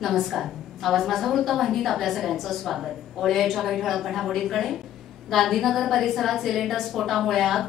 नमस्कार. आवाज माझा वृत्तवाहिनीत आपल्या सगळ्यांचं स्वागत. ओळ्याच्या काही ठळक घडामोडींकडे गांधीनगर परिसरात सिलेंडर स्फोटामुळे आग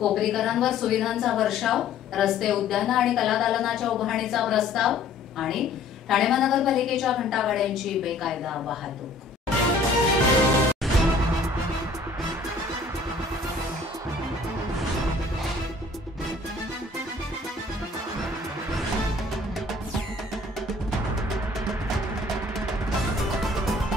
कोपरीकरांवर सुविधांचा वर्षाव रस्ते उद्यानं आणि कलादालनाच्या उभारणीचा प्रस्ताव आणि ठाणे महानगरपालिकेच्या घंटागाड्यांची बेकायदा वाहतूक.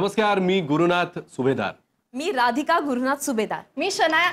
नमस्कार मी गुरुनाथ सुभेदार. मी राधिका गुरुनाथ सुभेदार. मी शनाया.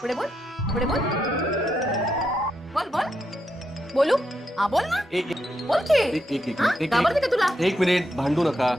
पुढे बोल पुढे बोल. बोल बोल. बोलू? हा बोल ना. एक एक- बोल की. एक- एक- एक- हा? एक- घाबरते का तुला? एक मिनिट भांडू नका.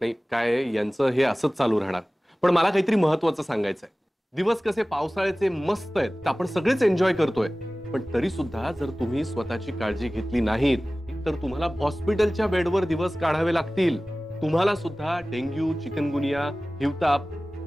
नाही काय यांचं हे असंच चालू राहणार. पण मला काहीतरी महत्वाचं सांगायचं आहे दिवस कसे पावसाळ्याचे मस्त आहेत तर आपण सगळेच एन्जॉय करतोय. पण तरी सुद्धा जर तुम्ही स्वतःची काळजी घेतली नाहीत तर तुम्हाला हॉस्पिटलच्या बेडवर दिवस काढावे लागतील. तुम्हाला सुद्धा डेंग्यू चिकनगुनिया हिवताप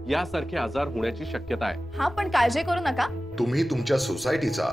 यासारखे आजार होण्याची शक्यता आहे. हा पण काळजी करू नका. तुम्ही तुमच्या सोसायटीचा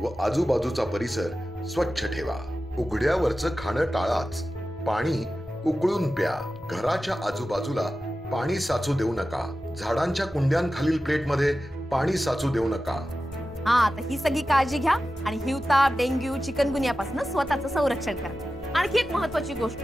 व आजूबाजूचा परिसर स्वच्छ ठेवा. उघड्यावरचं खाणं टाळाच. पाणी उकळून प्या. घराच्या आजूबाजूला पाणी साचू देऊ नका. झाडांच्या कुंड्यांखालील प्लेटमध्ये पाणी साचू देऊ नका. हा तर ही सगळी काळजी घ्या आणि हिवताप डेंग्यू चिकनगुनियापासून स्वतःचं संरक्षण करा. आणखी एक महत्वाची गोष्ट.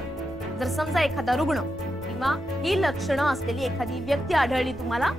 जर समजा एखादा रुग्ण किंवा ही लक्षणं असलेली एखादी व्यक्ती आढळली तुम्हाला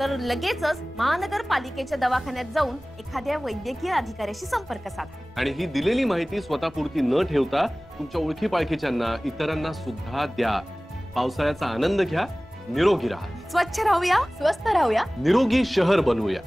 तर लगेचच महानगरपालिकेच्या दवाखान्यात जाऊन एखाद्या वैद्यकीय अधिकाऱ्याशी संपर्क साधा. आणि ही दिलेली माहिती स्वतःपुरती न ठेवता तुमच्या ओळखी पाळखीच्यांना इतरांना सुद्धा द्या. पावसाळ्याचा आनंद घ्या निरोगी राहा. स्वच्छ राहूया स्वस्थ राहूया. निरोगी शहर बनवूया.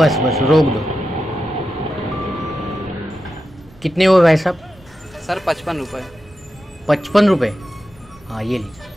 बस बस रोक दो। कितने हुए भाई साहब? सर पचपन रुपये पचपन रुपये हाँ ये लीजिए।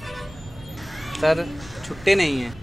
सर छुट्टे नहीं हैं।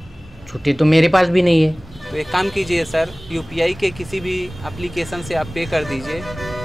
छुट्टी तो मेरे पास भी नहीं है। तो एक काम कीजिए सर यूपीआई के किसी भी एप्लीकेशन से आप पे कर दीजिए।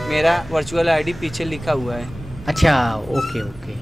मेरा वर्चुअल आईडी पीछे लिखा हुआ है। अच्छा ओके ओके।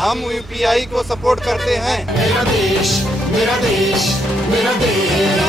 हम यूपीआई को सपोर्ट करते हैं। मेरा देश मेरा देश मेरा देश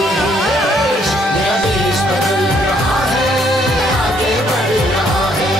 मेरा देश बदल रहा है आगे बढ़ रहा है।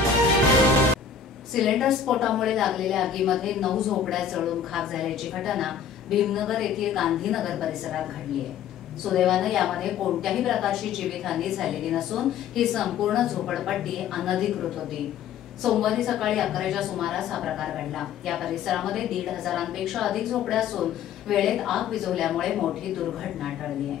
सिलेंडर स्फोटामुळे लागलेल्या आगीमध्ये नऊ झोपड्या जळून खाक झाल्याची घटना भीमनगर येथील गांधीनगर परिसरात घडली आहे. सुदैवानं यामध्ये कोणत्याही प्रकारची जीवितहानी झालेली नसून ही संपूर्ण झोपडपट्टी अनधिकृत होती. सोमवारी सकाळी अकराच्या सुमारास हा प्रकार घडला. या परिसरामध्ये दीड हजारांपेक्षा अधिक झोपड्या असून वेळेत आग विझवल्यामुळे मोठी दुर्घटना टळली आहे.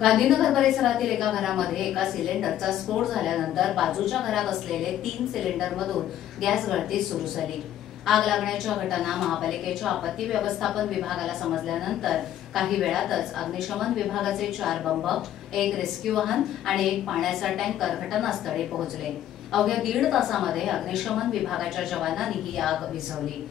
गांधीनगर परिसरातील एका घरामध्ये एका सिलेंडरचा स्फोट झाल्यानंतर बाजूच्या घरात असलेले तीन सिलेंडर मधून गॅस गळती सुरू झाली. आग लागण्याच्या घटना महापालिकेच्या आपत्ती व्यवस्थापन विभागाला समजल्यानंतर काही वेळातच अग्निशमन विभागाचे चार बंब एक रेस्क्यू वाहन आणि एक पाण्याचा टँकर घटनास्थळी पोहोचले. अवघ्या दीड तासामध्ये अग्निशमन विभागाच्या जवानांनी ही आग विझवली.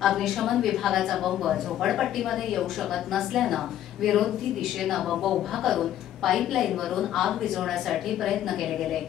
अग्निशमन विभागाचा बंब झोपडपट्टीमध्ये येऊ शकत नसल्यानं विरोधी दिशेनं बंब उभा करून पाईपलाईन वरून आग विझवण्यासाठी प्रयत्न केले गेले.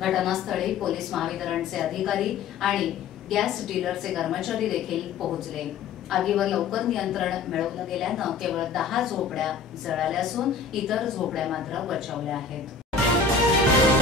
घटनास्थळी पोलीस महावितरणचे अधिकारी आणि गॅस डीलरचे कर्मचारी देखील पोहोचले. आगीवर लवकर नियंत्रण मिळवलं गेल्यानं केवळ दहा झोपड्या जळाल्या असून इतर झोपड्या मात्र बचावल्या आहेत.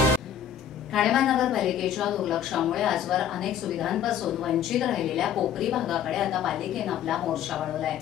ठाणे महानगरपालिकेच्या दुर्लक्षामुळे आजवर अनेक सुविधांपासून वंचित राहिलेल्या कोपरी भागाकडे आता पालिकेनं आपला मोर्चा वळवलाय.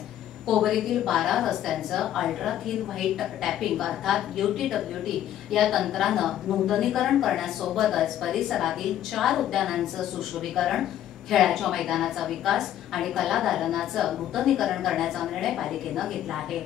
कोबरीतील बारा रस्त्यांचं अल्ट्रा थिन व्हाईट टॅपिंग अर्थात युटीडब्ल्यूटी या तंत्रानं नूतनीकरण करण्यासोबतच परिसरातील चार उद्यानांचं सुशोभीकरण खेळाच्या मैदानाचा विकास आणि कलादालनाचं नूतनीकरण करण्याचा निर्णय पालिकेनं घेतला आहे.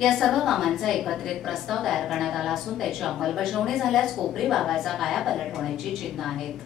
या सर्व कामांचा एकत्रित प्रस्ताव तयार करण्यात आला असून त्याची अंमलबजावणी झाल्यास कोपरी भागाचा कायापालट होण्याची चिन्ह आहेत.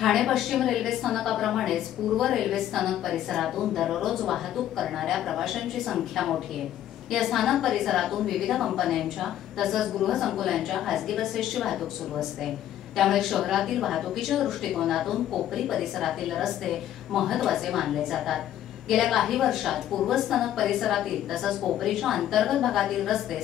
ठाणे पश्चिम रेल्वे स्थानकाप्रमाणेच पूर्व रेल्वे स्थानक परिसरातून दररोज वाहतूक करणाऱ्या प्रवाशांची संख्या मोठी आहे. या स्थानक परिसरातून विविध कंपन्यांच्या तसंच गृहसंकुलांच्या खासगी बसेसची वाहतूक सुरू असते. त्यामुळे शहरातील वाहतुकीच्या दृष्टिकोनातून कोपरी परिसरातील रस्ते महत्त्वाचे मानले जातात. गेल्या काही वर्षात पूर्वस्थानक परिसरातील तसंच कोपरीच्या अंतर्गत भागातील रस्ते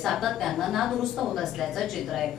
सातत्यानं नादुरुस्त होत असल्याचं चित्र आहे.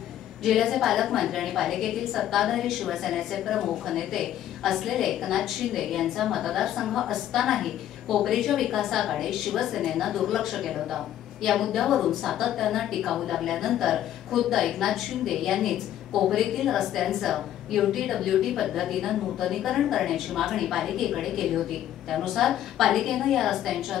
जिल्ह्याचे पालकमंत्री आणि पालिकेतील सत्ताधारी शिवसेनेचे प्रमुख नेते असलेले एकनाथ शिंदे यांचा मतदारसंघ असतानाही कोपरीच्या विकासाकडे शिवसेनेनं दुर्लक्ष केलं होतं. या मुद्द्यावरून सातत्यानं टीका लागल्यानंतर खुद्द एकनाथ शिंदे यांनीच कोपरीतील रस्त्यांचं युटीडब्ल्यूटी पद्धतीनं नूतनीकरण करण्याची मागणी पालिकेकडे केली होती. त्यानुसार पालिकेनं या रस्त्यांच्या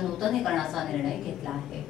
नूतनीकरणाचा निर्णय घेतला आहे.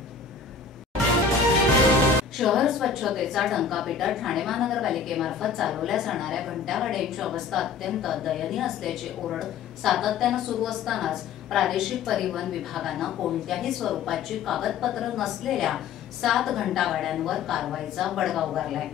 शहर स्वच्छतेचा टंका पिटत ठाणे महानगरपालिकेमार्फत चालवल्या जाणाऱ्या घंटागाड्यांची अवस्था अत्यंत दयनीय असल्याची ओरड सातत्यानं सुरू असतानाच प्रादेशिक परिवहन विभागानं कोणत्याही स्वरूपाची कागदपत्र नसलेल्या सात घंटावाड्यांवर कारवाईचा बडगा उगारलाय.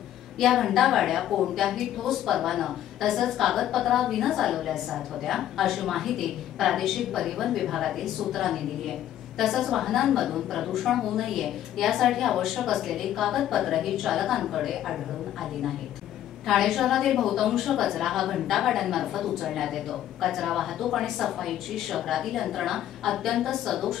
या घंटागाड्या कोणत्याही ठोस परवाना तसंच कागदपत्राविना चालवल्या जात होत्या अशी माहिती प्रादेशिक परिवहन विभागातील सूत्रांनी दिली आहे. तसंच वाहनांमधून प्रदूषण होऊ नये यासाठी आवश्यक असलेली कागदपत्रही चालकांकडे आढळून आली नाहीत. ठाणे शहरातील बहुतांश कचरा हा घंटागाड्यांमार्फत उचलण्यात येतो. कचरा वाहतूक आणि सफाईची शहरातील यंत्रणा अत्यंत सदोष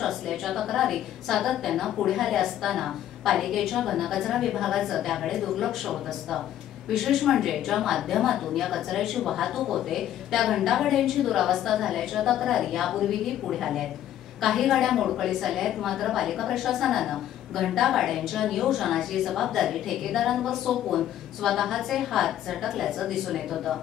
असल्याच्या तक्रारी सातत्यानं पुढे आल्या असताना पालिकेच्या घनकचरा विभागाचं त्याकडे दुर्लक्ष होत असतं. विशेष म्हणजे ज्या माध्यमातून या कचऱ्याची वाहतूक होते त्या घंटागाड्यांची दुरावस्था झाल्याच्या तक्रारी यापूर्वीही पुढे आल्या आहेत. काही गाड्या मोडकळीस आल्या आहेत मात्र पालिका प्रशासनानं घंटा गाड्यांच्या नियोजनाची जबाबदारी ठेकेदारांवर सोपवून स्वतःचे हात झटकल्याचं दिसून येत होतं.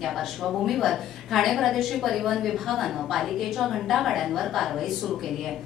या पार्श्वभूमीवर ठाणे प्रादेशिक परिवहन विभागानं पालिकेच्या घंटागाड्यांवर कारवाई सुरू केली आहे.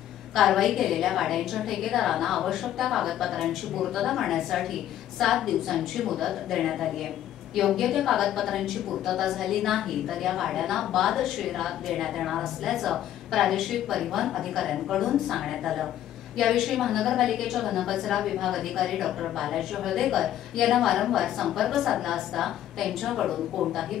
कारवाई केलेल्या गाड्यांच्या ठेकेदारांना आवश्यक त्या कागदपत्रांची पूर्तता करण्यासाठी सात दिवसांची मुदत देण्यात आली आहे. योग्य त्या कागदपत्रांची पूर्तता झाली नाही तर या गाड्यांना बाद शेरात देण्यात येणार असल्याचं प्रादेशिक परिवहन अधिकाऱ्यांकडून सांगण्यात आलं. याविषयी महानगरपालिकेच्या घनकचरा विभाग अधिकारी डॉक्टर बालाजी हळदेकर यांना वारंवार संपर्क साधला असता त्यांच्याकडून कोणताही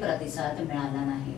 प्रतिसाद मिळाला नाही.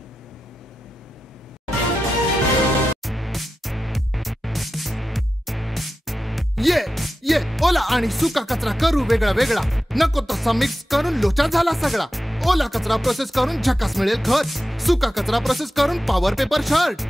ये ये ओला आणि सुका कचरा करू वेगळा वेगळा. नको तसा मिक्स करून लोचा झाला सगळा. ओला कचरा प्रोसेस करून झकास मिळेल खत. सुका कचरा प्रोसेस करून पॉवर पेपर शर्ट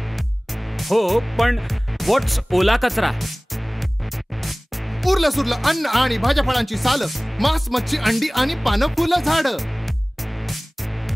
हो पण व्हॉट्स ओला कचरा? उरलं सुरलं अन्न आणि भाज्या फळांची साल मांस मच्छी अंडी आणि पानं फुलं झाड.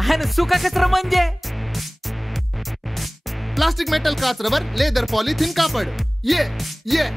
आणि सुका कचरा म्हणजे? प्लास्टिक मेटल काचरवर लेदर पॉलिथिन कापड. ये ये.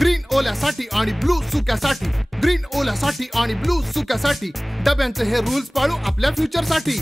ग्रीन ओल्यासाठी आणि ब्लू सुक्यासाठी. ग्रीन ओल्यासाठी आणि ब्लू सुक्यासाठी. डब्यांचे हे रूल्स पाळू आपल्या फ्युचरसाठी.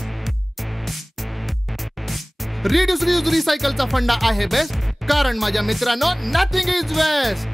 रिड्यूस रियूज रिसायकलचा फंडा आहे बेस्ट कारण माझ्या मित्रांनो नथिंग इज वेस्ट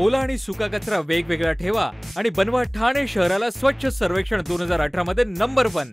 ओला आणि सुका कचरा वेगवेगळा ठेवा आणि बनवा ठाणे शहराला स्वच्छ सर्वेक्षण दोन हजार अठरा मध्ये नंबर वन.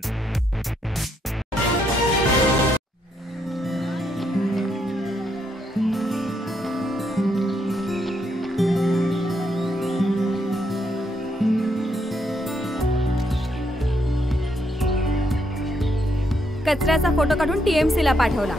कचऱ्याचा फोटो काढून टीएमसीला पाठवला.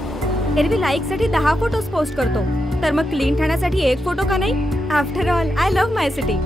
एरवी लाईकसाठी दहा फोटोज पोस्ट करतो. तर मग क्लीन ठाण्यासाठी एक फोटो का नाही? After all I love my city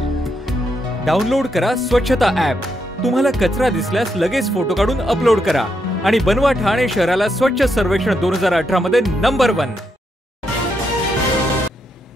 download करा स्वच्छता ऍप तुम्हाला कचरा दिसल्यास लगेच फोटो काढून अपलोड करा. आणि बनवा ठाणे शहराला स्वच्छ सर्वेक्षण दोन हजार अठरा मध्ये नंबर वन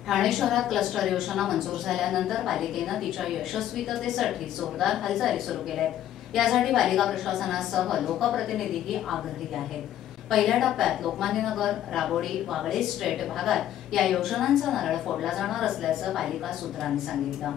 ठाणे शहरात क्लस्टर योजना मंजूर झाल्यानंतर पालिकेनं तिच्या यशस्वीततेसाठी जोरदार हालचाली सुरू केल्या आहेत. यासाठी पालिका प्रशासनासह लोकप्रतिनिधीही आग्रही आहेत. पहिल्या टप्प्यात लोकमान्य नगर राबोडी वागळे स्ट्रेट भागात या योजनांचा नारळ फोडला जाणार असल्याचं पालिका सूत्रांनी सांगितलं.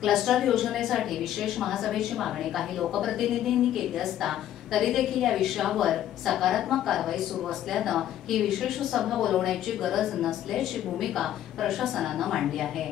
क्लस्टर योजनेसाठी विशेष महासभेची मागणी काही लोकप्रतिनिधींनी केली असता तरी देखील या विषयावर सकारात्मक कारवाई सुरू असल्यानं ही विशेष सभा बोलवण्याची गरज नसल्याची भूमिका प्रशासनानं मांडली आहे.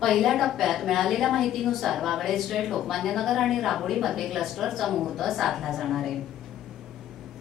पहिल्या टप्प्यात मिळालेल्या माहितीनुसार वागळे स्टेट लोकमान्यनगर आणि राबोडीमध्ये क्लस्टरचा मुहूर्त साधला जाणार आहे.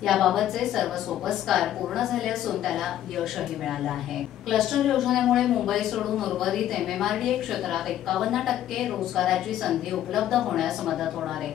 याबाबतचे सर्व सोपस्कार पूर्ण झाले असून त्याला यशही मिळालं आहे. क्लस्टर योजनेमुळे मुंबई सोडून उर्वरित एमएमआरडीए क्षेत्रात एक्कावन्न टक्के रोजगाराची संधी उपलब्ध होण्यास मदत होणार आहे.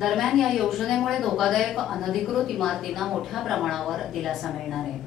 दरम्यान या योजनेमुळे धोकादायक अनधिकृत इमारतींना मोठ्या प्रमाणावर दिलासा मिळणार आहे.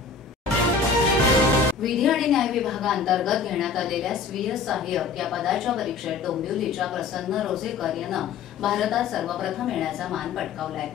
विधी आणि न्याय विभागाअंतर्गत घेण्यात आलेल्या स्वीय सहाय्यक या पदाच्या परीक्षेत डोंबिवलीच्या प्रसन्न रोजेकर यानं भारतात सर्वप्रथम येण्याचा मान पटकावलाय.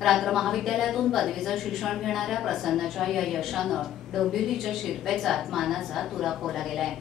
रात्र महाविद्यालयातून पदवीचं शिक्षण घेणाऱ्या प्रसन्नच्या या यशानं डोंबिवलीच्या शिरपेचात मानाचा तुरा खोला गेलाय.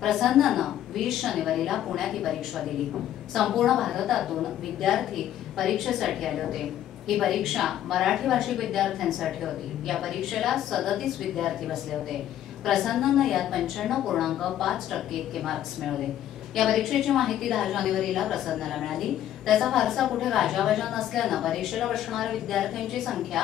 प्रसन्नानं वीस शनिवारीला पुण्यात ही परीक्षा दिली. संपूर्ण भारतातून विद्यार्थी परीक्षेसाठी आले होते. ही परीक्षा मराठी भाषिक विद्यार्थ्यांसाठी होती. या परीक्षेला सदतीस विद्यार्थी बसले होते. प्रसन्नानं यात पंच्याण्णव पूर्णांक पाच टक्के इतके मार्क्स मिळवले. या परीक्षेची माहिती दहा जानेवारीला प्रसन्नाला मिळाली. त्याचा फारसा कुठे गाजावाजा नसल्यानं परीक्षेला बसणाऱ्या विद्यार्थ्यांची संख्या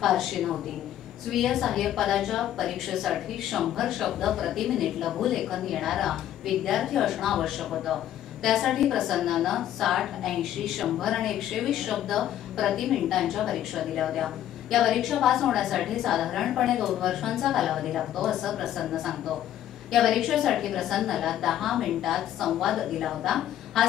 फारशी नव्हती. स्वीय सहाय्यक पदाच्या परीक्षेसाठी शंभर शब्द प्रति मिनिट लघुलेखन येणारा विद्यार्थी असणं आवश्यक होतं. त्यासाठी प्रसन्नानं साठ ऐंशी शंभर आणि एकशे वीस शब्द प्रति मिनिटांच्या परीक्षा दिल्या होत्या. या परीक्षा पास होण्यासाठी साधारणपणे दोन वर्षांचा कालावधी लागतो असं प्रसन्न सांगतो. या परीक्षेसाठी प्रसन्नला दहा मिनिटात संवाद दिला होता. हा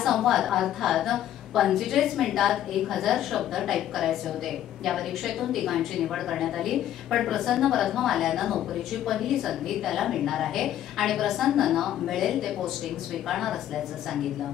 संवाद अर्थात पंचेचाळीस मिनिटात एक हजार शब्द टाईप करायचे होते. या परीक्षेतून तिघांची निवड करण्यात आली पण प्रसन्न प्रथम आल्यानं नोकरीची पहिली संधी त्याला मिळणार आहे आणि प्रसन्ननं मिळेल ते पोस्टिंग स्वीकारणार असल्याचं सांगितलं.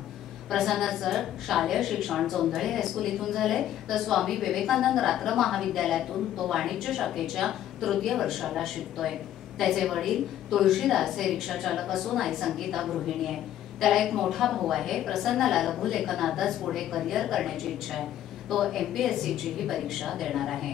प्रसन्नाचं शालेय शिक्षण चोंदळे हायस्कूल इथून झाले. तर स्वामी विवेकानंद रात्र महाविद्यालयातून तो वाणिज्य शाखेच्या तृतीय वर्षाला शिकतोय. त्याचे वडील तुळशीदास हे रिक्षा चालक असून आई संगीता गृहिणी आहे. त्याला एक मोठा भाऊ आहे. प्रसन्नाला लघुलेखनातच पुढे करिअर करण्याची इच्छा आहे. तो एमपीएससी ची ही परीक्षा देणार आहे.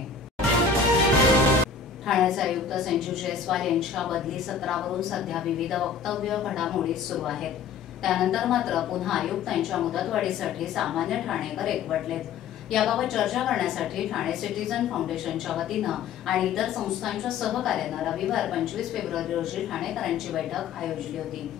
ठाण्याचे आयुक्त संजीव जयस्वाल यांच्या बदली सत्रावरून सध्या विविध वक्तव्य घडामोडी सुरू आहेत. त्यानंतर मात्र पुन्हा आयुक्तांच्या मुदतवाढीसाठी सामान्य ठाणेकर एकवटलेत. याबाबत चर्चा करण्यासाठी ठाणे सिटीजन फाउंडेशनच्या वतीनं आणि इतर संस्थांच्या सहकार्यानं रविवार पंचवीस फेब्रुवारी रोजी ठाणेकरांची बैठक आयोजली होती.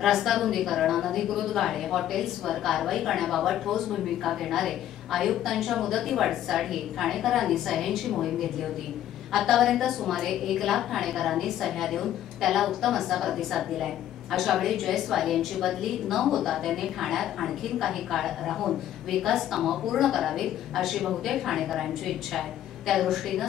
रस्ता रुंदीकरण अनधिकृत गाळे हॉटेल्सवर कारवाई करण्याबाबत ठोस भूमिका घेणारे आयुक्तांच्या मुदतीवाढीसाठी ठाणेकरांनी सह्यांची मोहीम घेतली होती. आतापर्यंत सुमारे एक लाख ठाणेकरांनी सह्या देऊन त्याला उत्तम असा प्रतिसाद दिलाय. अशा वेळी जयस्वाल यांची बदली न होता त्यांनी ठाण्यात आणखीन काही काळ राहून विकास कामं पूर्ण करावीत अशी बहुतेक ठाणेकरांची इच्छा आहे. त्या दृष्टीनं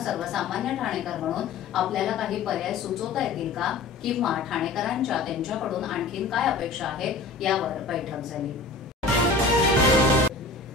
सर्वसामान्य ठाणेकर म्हणून आपल्याला काही पर्याय सुचवता येतील का? किंवा ठाणेकरांच्या त्यांच्याकडून आणखीन काय अपेक्षा आहेत? यावर बैठक झाली.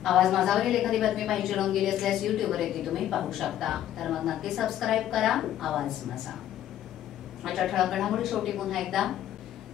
आवाज माझावरील एखादी बातमी पाहिजे लावून गेली असल्यास युट्यूबवर येते तुम्ही पाहू शकता. तर मग नक्की सबस्क्राईब करा. आवाज माझा. अच्छा ठळक घडामोडी शेवटी पुन्हा एकदा.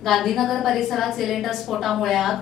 गांधीनगर परिसरात सिलेंडर स्फोटामुळे आग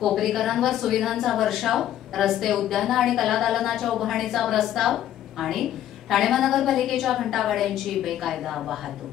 कोपरीकरांवर सुविधांचा वर्षाव रस्ते उद्यानं आणि कलादालनाच्या उभारणीचा प्रस्ताव आणि ठाणे महानगरपालिकेच्या घंटागाड्यांची बेकायदा वाहतूक.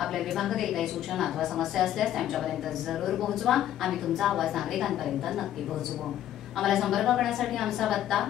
आपल्या विभागातील काही सूचना अथवा समस्या असल्यास त्यांच्यापर्यंत जरूर पोहोचवा. आम्ही तुमचा आवाज नागरिकांपर्यंत नक्की पोहोचवू. आम्हाला संपर्क करण्यासाठी आमचा पत्ता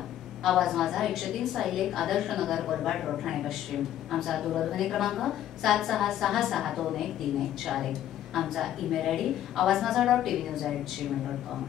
आवाज माझा एकशे तीन साईल एक आदर्श नगर कोलबाट रोड ठाणे पश्चिम. आमचा दूरध्वनी क्रमांक सात सहा सहा सहा दोन एक तीन एक चार एक. आमचा ईमेल आय डी आवाज माझा dot TV news at Gmail dot com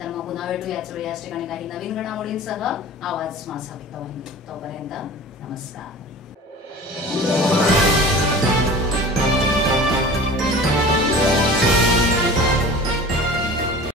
तर मग पुन्हा भेटू याच वेळी. याच ठिकाणी काही नवीन घडामोडींसह आवाज माझा वृत्तवाहिनी तोपर्यंत नमस्कार.